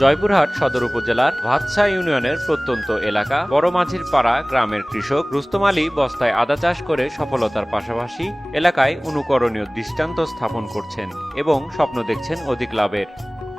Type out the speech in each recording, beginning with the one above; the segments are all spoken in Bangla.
জয়পুরহাট সদর উপজেলার ভাতসা ইউনিয়নের প্রত্যন্ত এলাকা। বড় মাঝির পাড়া গ্রামের কৃষক রুস্তম আলী বস্তায় আদা চাষ করে সফলতার পাশাপাশি এলাকায় অনুকরণীয় দৃষ্টান্ত স্থাপন করছেন এবং স্বপ্ন দেখছেন অধিক লাভের।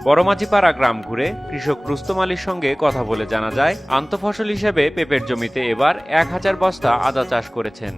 বড়মাঝিপাড়া গ্রাম ঘুরে কৃষক রুস্তম আলীর সঙ্গে কথা বলে জানা যায়, আন্তঃফসল হিসেবে পেঁপের জমিতে এবার এক হাজার বস্তা আদা চাষ করেছেন।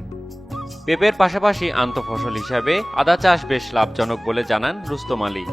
পেঁপের পাশাপাশি আন্তঃফসল হিসাবে আদা চাষ বেশ লাভজনক বলে জানান রুস্তম আলী।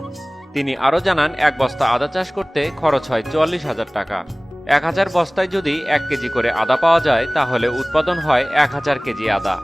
তিনি আরও জানান, এক বস্তা আদা চাষ করতে খরচ হয় চুয়াল্লিশ হাজার টাকা। এক হাজার বস্তায় যদি এক কেজি করে আদা পাওয়া যায়, তাহলে উৎপাদন হয় এক হাজার কেজি আদা।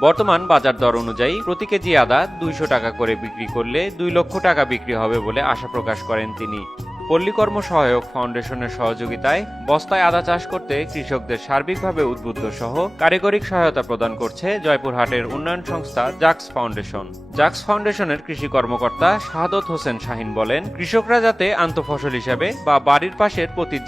বর্তমান বাজার দর অনুযায়ী প্রতি কেজি আদা দুইশো টাকা করে বিক্রি করলে দুই লক্ষ টাকা বিক্রি হবে বলে আশা প্রকাশ করেন তিনি। পল্লীকর্ম সহায়ক ফাউন্ডেশনের সহযোগিতায় বস্তায় আদা চাষ করতে কৃষকদের সার্বিকভাবে উদ্বুদ্ধ সহ কারিগরিক সহায়তা প্রদান করছে জয়পুরহাটের উন্নয়ন সংস্থা জাক্স ফাউন্ডেশন। জাক্স ফাউন্ডেশনের কৃষি কর্মকর্তা শাহাদত হোসেন শাহিন বলেন, কৃষকরা যাতে আন্তঃফসল হিসাবে বা বাড়ির পাশের প্রতি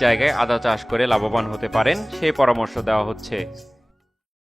জায়গায় আদা চাষ করে লাভবান হতে পারেন সেই পরামর্শ দেওয়া হচ্ছে।